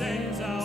sings out.